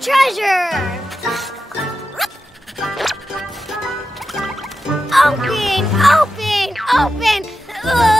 treasure! Open! Open! Open! Ugh.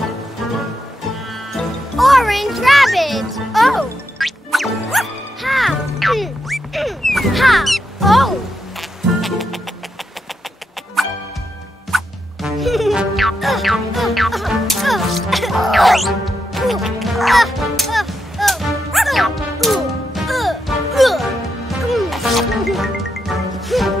Hmm.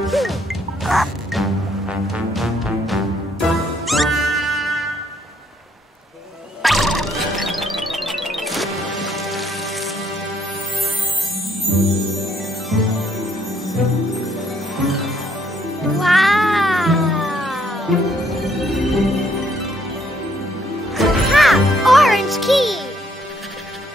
Orange key.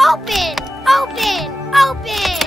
Open, open, open.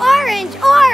Orange, orange.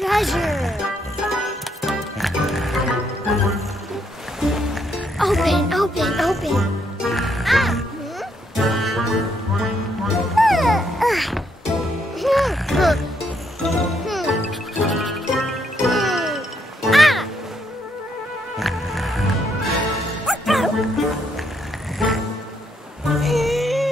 treasure. Open, open, open. Ah!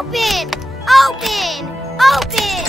Open! Open! Open!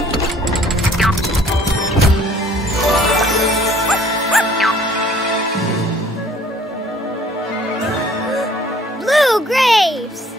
Blue Graves!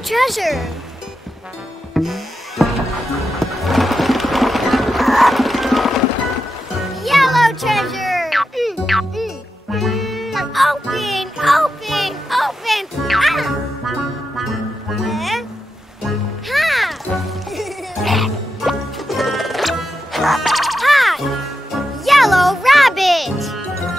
treasure!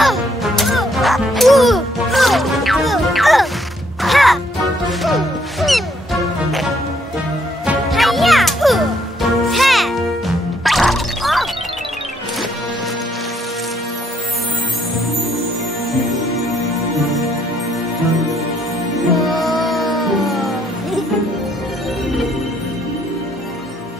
Ha!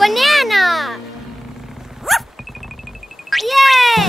Banana! Yay!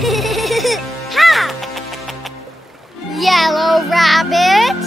ha! Yellow rabbit,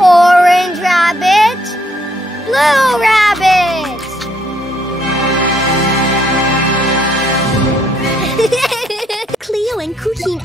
orange rabbit, blue rabbit.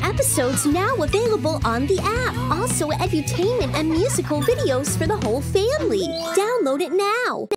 Episodes now available on the app. Also, edutainment and musical videos for the whole family. Download it now.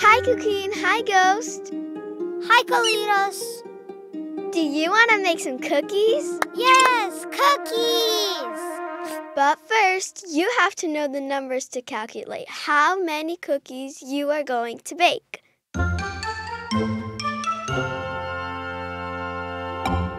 Hi, Cookie. Hi, Ghost. Hi, Kalitos. Do you want to make some cookies? Yes, cookies. But first, you have to know the numbers to calculate how many cookies you are going to bake.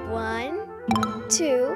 One, two,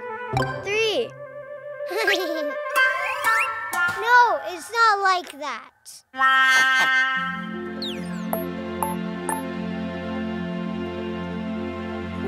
three. no, it's not like that.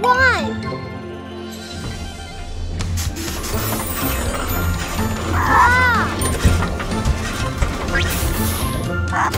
One.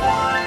Ah!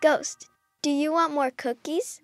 Ghost, do you want more cookies?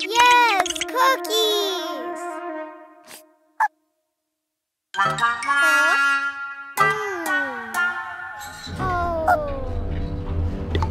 yes, cookies.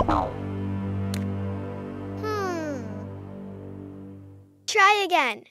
Oh. Hmm. Try again.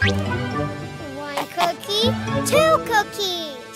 One cookie, two cookies.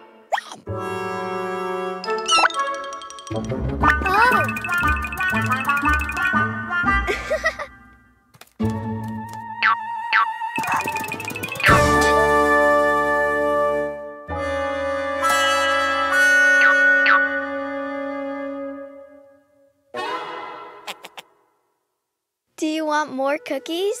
More cookies?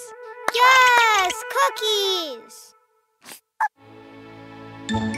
Yes, cookies.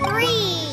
Three.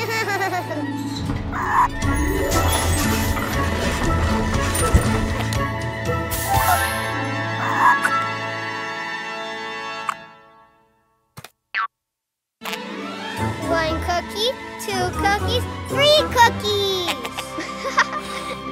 One cookie, two cookies, three cookies.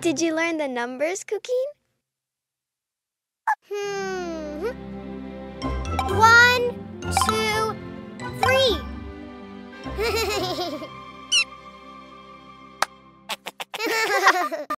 Did you learn the numbers, Cuquin? Hmm. One, two, three.